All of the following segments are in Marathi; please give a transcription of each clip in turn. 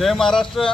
जय महाराष्ट्र.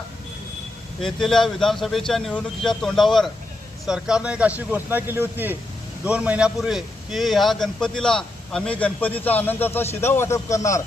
येथील विधानसभेच्या निवडणुकीच्या तोंडावर सरकारने एक अशी घोषणा केली होती दोन महिन्यापूर्वी की ह्या गणपतीला आम्ही गणपतीचा आनंदाचा शिधा वाटप करणार.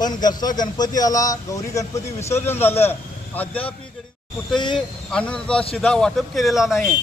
पण घरचा गणपती आला गौरी गणपती विसर्जन झालं अद्याप ही कुठेही आनंदाचा शिधा वाटप केलेला नाही.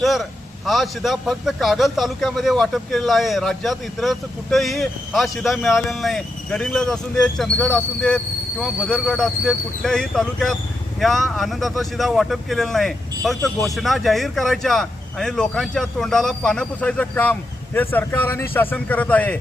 तर हा शिधा फक्त कागल तालुक्यामध्ये वाटप केलेला आहे. राज्यात इतरच कुठेही हा शिधा मिळालेला नाही. गडिंगलज असून देत चंदगड असून देत किंवा भदरगड असू देत कुठल्याही तालुक्यात या आनंदाचा शिधा वाटप केलेला नाही. फक्त घोषणा जाहीर करायच्या आणि लोकांच्या तोंडाला पानं पुसायचं काम हे सरकार आणि शासन करत आहे.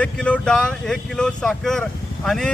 एक किलो डाळ एक किलो साखर आणि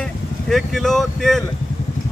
एक किलो तेल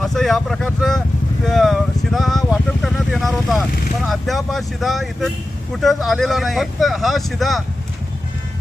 असं या प्रकारचं शिधा हा वाटप करण्यात येणार होता. पण अद्याप हा शिधा इथं कुठंच आलेला नाही. फक्त हा शिधा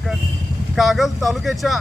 क- कागल तालुक्याच्या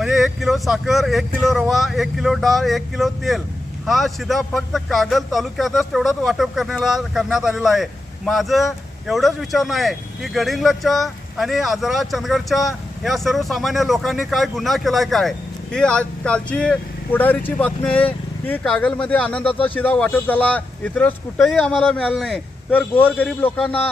म्हणजे एक किलो साखर एक किलो रवा एक किलो डाळ एक किलो तेल हा शिधा फक्त कागल तालुक्यातच तेवढंच वाटप करण्याला करण्यात आलेला आहे. माझं एवढंच विचारणं आहे की गडिंग्लजच्या आणि आजरा चंदगडच्या या सर्वसामान्य लोकांनी काय गुन्हा केला आहे काय? ही आज कालची पुढारीची बातमी आहे की कागलमध्ये आनंदाचा शिधा वाटप झाला इतरच कुठेही आम्हाला मिळालं नाही. तर गोरगरीब लोकांना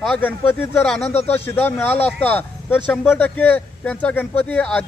हा गणपतीत जर आनंदाचा शिधा मिळाला असता तर शंभर टक्के त्यांचा गणपती आज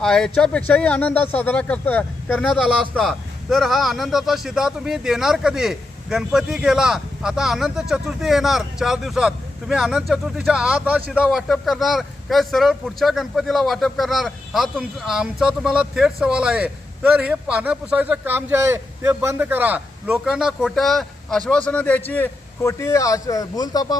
ह्याच्यापेक्षाही आनंदात साजरा करता करण्यात आला असता. तर हा आनंदाचा शिदा तुम्ही देणार कधी? गणपती गेला आता अनंत चतुर्थी येणार चार दिवसात. तुम्ही अनंत चतुर्थीच्या आत हा शिदा वाटप करणार काय सरळ पुढच्या गणपतीला वाटप करणार हा तुम आमचा तुम्हाला थेट सवाल आहे. तर हे पानं पुसायचं काम जे आहे ते बंद करा. लोकांना खोट्या आश्वासनं द्यायची खोटी आश भूलतापा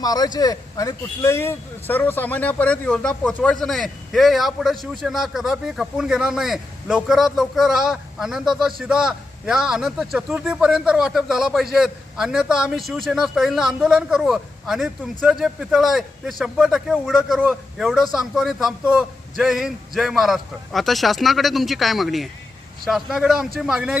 मारायचे आणि कुठलेही सर्वसामान्यापर्यंत योजना पोचवायचं नाही हे यापुढे शिवसेना कदापि खपून घेणार नाही. लवकरात लवकर हा आनंदाचा शिधा या अनंत चतुर्थीपर्यंत वाटप झाला पाहिजेत अन्यथा आम्ही शिवसेना स्टाईलनं आंदोलन करू आणि तुमचं जे पितळ आहे ते शंभर टक्के उघडं करू एवढं सांगतो आणि थांबतो. जय हिंद जय महाराष्ट्र. आता शासनाकडे तुमची काय मागणी आहे? शासनाकडे आमची मागणी आहे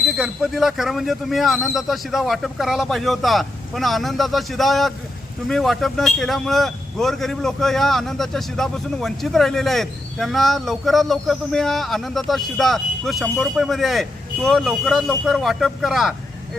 की गणपतीला खरं म्हणजे तुम्ही आनंदाचा शिधा वाटप करायला पाहिजे होता. पण आनंदाचा शिधा या तुम्ही वाटप न केल्यामुळं गोरगरीब लोक या आनंदाच्या शिधापासून वंचित राहिलेले आहेत. त्यांना लवकरात लवकर तुम्ही हा आनंदाचा शिधा जो शंभर रुपयेमध्ये आहे तो लवकरात लवकर वाटप करा.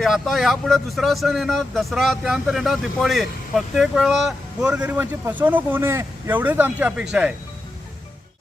आता यापुढे दुसरा सण येणार दसरा त्यानंतर येणार दीपावली. प्रत्येक वेळा गोरगरिबांची फसवणूक होऊ नये एवढीच आमची अपेक्षा आहे.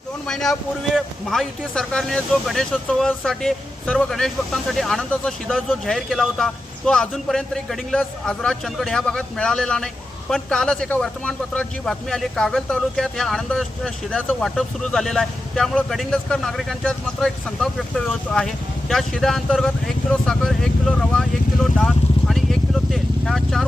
दोन महिन्यापूर्वी महायुती सरकारने जो गणेशोत्सवासाठी सर्व गणेश भक्तांसाठी आनंदाचा शिधा जो जाहीर केला होता तो अजूनपर्यंत तरी गडिंग्लस आजरा चंदगड ह्या भागात मिळालेला नाही. पण कालच एका वर्तमानपत्रात जी बातमी आली कागल तालुक्यात ह्या आनंदाच्या शिद्याचं वाटप सुरू झालेलं आहे. त्यामुळं गडिंग्लजकर नागरिकांच्यात मात्र एक संताप व्यक्त होत आहे. त्या शिद्याअंतर्गत एक किलो साखर एक किलो रवा एक किलो डाळ आणि एक किलो तेल ह्या चार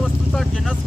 वस्तूंचा जिनस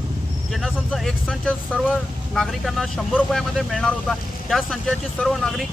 जिनसांचा एक संच सर्व नागरिकांना शंभर रुपयामध्ये मिळणार होता. त्या संचाची सर्व नागरिक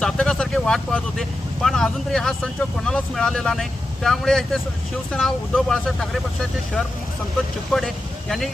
चातकासारखे वाट पाहत होते. पण अजून तरी हा संच कोणालाच मिळालेला नाही. त्यामुळे इथे शिवसेना उद्धव बाळासाहेब ठाकरे पक्षाचे शहर प्रमुख संतोष चिप्पडे यांनी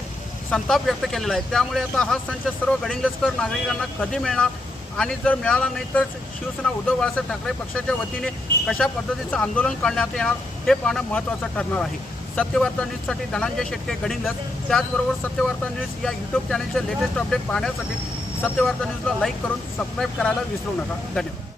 संताप व्यक्त केलेला आहे. त्यामुळे आता हा संच सर्व गडिंगजकर नागरिकांना कधी मिळणार आणि जर मिळाला नाही तर शिवसेना उद्धव बाळासाहेब ठाकरे पक्षाच्या वतीने कशा पद्धतीचं आंदोलन करण्यात येणार हे पाहणं महत्त्वाचं ठरणार आहे. सत्यवार्ता न्यूजसाठी धनंजय शेटके गडिंगज त्याचबरोबर सत्यवार्ता न्यूज या यूट्यूब चॅनलचे लेटेस्ट अपडेट पाहण्यासाठी सत्यवार्ता न्यूजला लाईक करून सबस्क्राईब करायला विसरू नका. धन्यवाद.